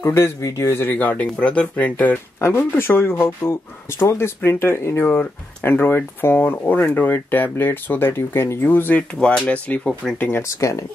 Today's video is regarding Brother printer. I'm going to show you how to install this printer in your Android phone or Android tablet so that you can use it wirelessly for printing and scanning.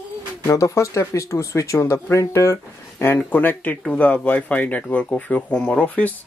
Now the first step is to switch on the printer and connect it to the Wi-Fi network of your home or office.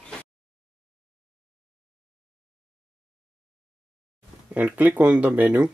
And click on the menu.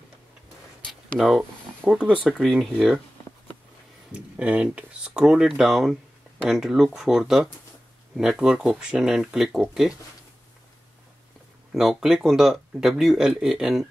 Now go to the screen here and scroll it down and look for the network option and click OK. Now click on the WLAN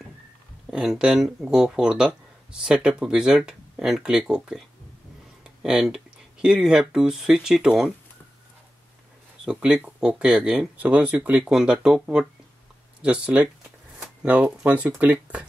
and then go for the setup wizard and click OK. And here you have to switch it on. So click OK again. So once you click on the top button, just select. Now once you click,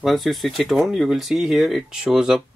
once you switch it on, you will see here it shows up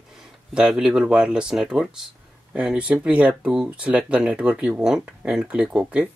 the available wireless networks and you simply have to select the network you want and click OK.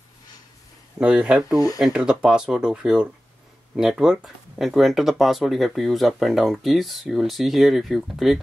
Now you have to enter the password of your network and to enter the password you have to use up and down keys. You will see here if you click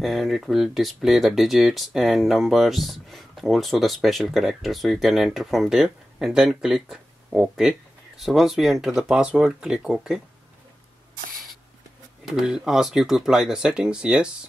and it will display the digits and numbers also the special characters so you can enter from there and then click OK. So once we enter the password click OK. It will ask you to apply the settings yes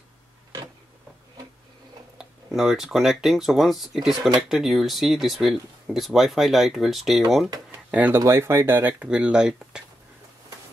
now it's connecting. So once it is connected you will see this will this Wi-Fi light will stay on and the Wi-Fi direct will light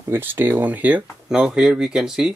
will stay on here. Now here we can see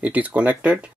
it is connected.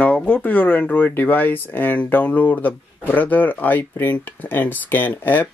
Now go to your Android device and download the Brother iPrint and Scan app.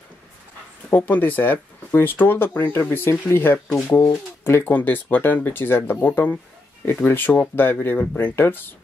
Open this app. To install the printer we simply have to go click on this button which is at the bottom it will show up the available printers.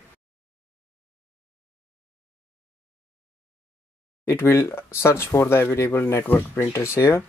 It will search for the available network printers here.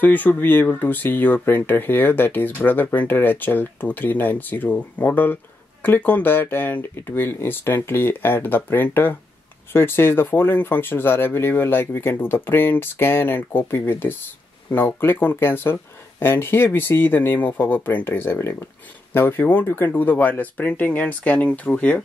So you should be able to see your printer here. That is brother printer HL2390 model. Click on that and it will instantly add the printer. So it says the following functions are available like we can do the print scan and copy with this. Now click on cancel and here we see the name of our printer is available. Now if you want you can do the wireless printing and scanning through here.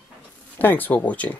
Thanks for watching